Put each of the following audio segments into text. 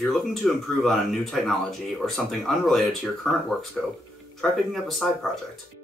If you're looking to improve on a new technology or something unrelated to your current work scope, try picking up a side project.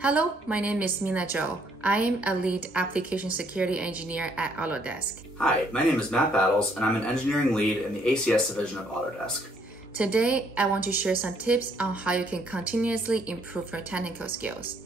Hello, my name is Mina Zhou. I am a lead application security engineer at Autodesk. Hi, my name is Matt Battles, and I'm an engineering lead in the ACS division of Autodesk. Today, I want to share some tips on how you can continuously improve your technical skills.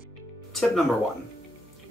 Tip number one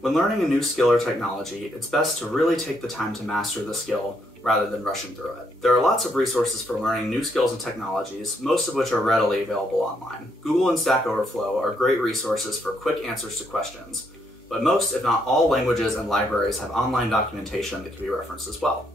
When learning a new skill or technology, it's best to really take the time to master the skill rather than rushing through it. There are lots of resources for learning new skills and technologies, most of which are readily available online. Google and Stack Overflow are great resources for quick answers to questions, but most, if not all, languages and libraries have online documentation that can be referenced as well.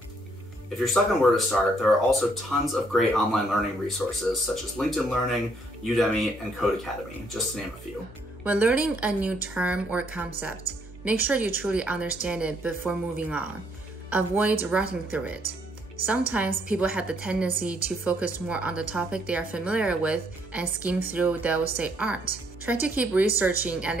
If you're stuck on where to start, there are also tons of great online learning resources such as LinkedIn Learning, Udemy, and Codecademy, just to name a few. When learning a new term or concept, make sure you truly understand it before moving on. Avoid rushing through it. Sometimes people have the tendency to focus more on the topic they are familiar with and skim through those they aren't. Try to keep researching and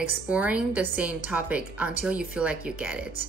exploring the same topic until you feel like you get it.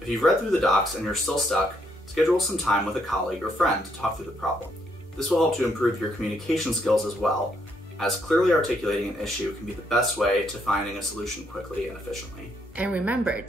If you've read through the docs and you're still stuck, schedule some time with a colleague or friend to talk through the problem. This will help to improve your communication skills as well, as clearly articulating an issue can be the best way to finding a solution quickly and efficiently. And remember,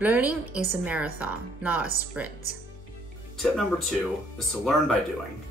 Learning is a marathon, not a sprint. Tip number two is to learn by doing.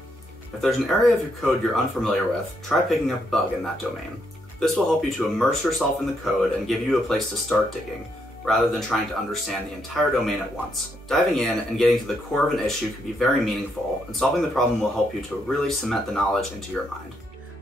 If there's an area of your code you're unfamiliar with, try picking up a bug in that domain. This will help you to immerse yourself in the code and give you a place to start digging, rather than trying to understand the entire domain at once. Diving in and getting to the core of an issue can be very meaningful, and solving the problem will help you to really cement the knowledge into your mind.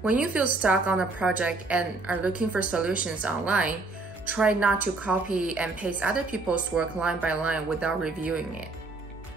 When you feel stuck on a project and are looking for solutions online, Try not to copy and paste other people's work line by line without reviewing it.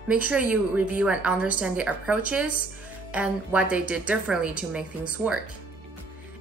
Make sure you review and understand their approaches and what they did differently to make things work.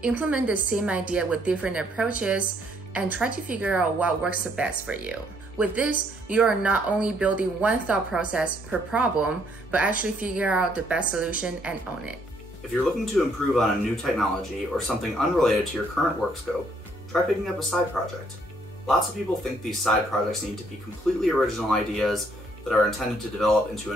Implement the same idea with different approaches and try to figure out what works the best for you. With this, you are not only building one thought process per problem, but actually figure out the best solution and own it. If you're looking to improve on a new technology or something unrelated to your current work scope, try picking up a side project. Lots of people think these side projects need to be completely original ideas that are intended to develop into a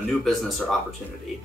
new business or opportunity.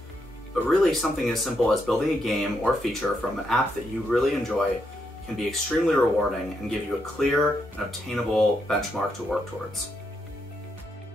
But really, something as simple as building a game or feature from an app that you really enjoy can be extremely rewarding and give you a clear and obtainable benchmark to work towards.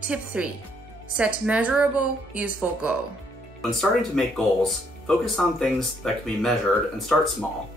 Tip 3 Set measurable, useful goal. When starting to make goals, focus on things that can be measured and start small.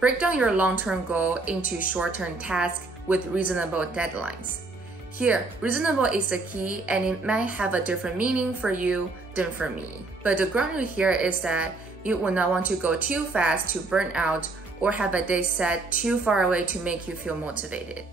Break down your long-term goal into short-term tasks with reasonable deadlines. Here, reasonable is the key and it might have a different meaning for you than for me. But the ground rule here is that you will not want to go too fast to burn out or have a day set too far away to make you feel motivated.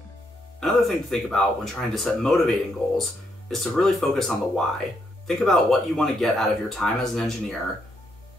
Another thing to think about when trying to set motivating goals is to really focus on the why. Think about what you want to get out of your time as an engineer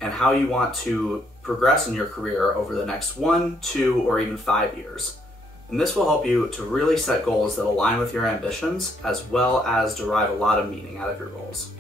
and how you want to progress in your career over the next one, two, or even five years. And this will help you to really set goals that align with your ambitions as well as derive a lot of meaning out of your goals.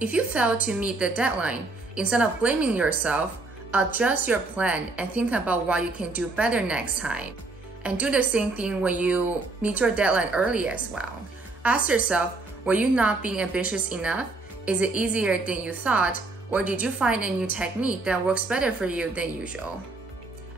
If you fail to meet the deadline, instead of blaming yourself, adjust your plan and think about what you can do better next time. And do the same thing when you meet your deadline early as well. Ask yourself, were you not being ambitious enough? Is it easier than you thought? Or did you find a new technique that works better for you than usual?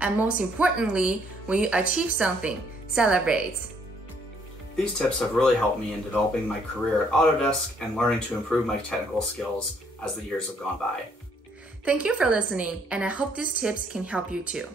And most importantly, when you achieve something, celebrate. These tips have really helped me in developing my career at Autodesk and learning to improve my technical skills as the years have gone by. Thank you for listening, and I hope these tips can help you too.